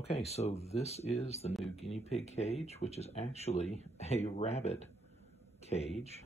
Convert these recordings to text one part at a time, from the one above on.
Okay, so this is the new guinea pig cage, which is actually a rabbit cage.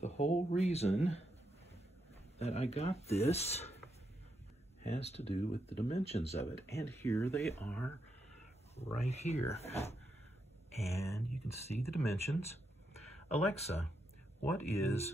The whole reason that I got this has to do with the dimensions of it. And here they are right here. And you can see the dimensions. Alexa, what is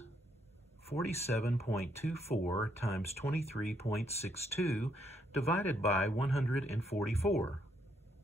47.24 times 23.62 divided by 144?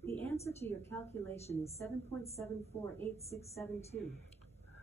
The answer to your calculation is 7.748672.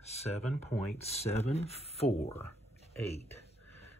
7.748.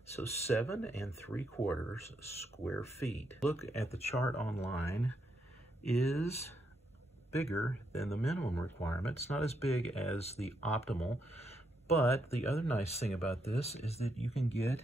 So 7 and 3 quarters square feet. Look at the chart online is bigger than the minimum requirement. It's not as big as the optimal, but the other nice thing about this is that you can get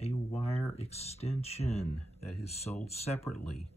a wire extension that is sold separately.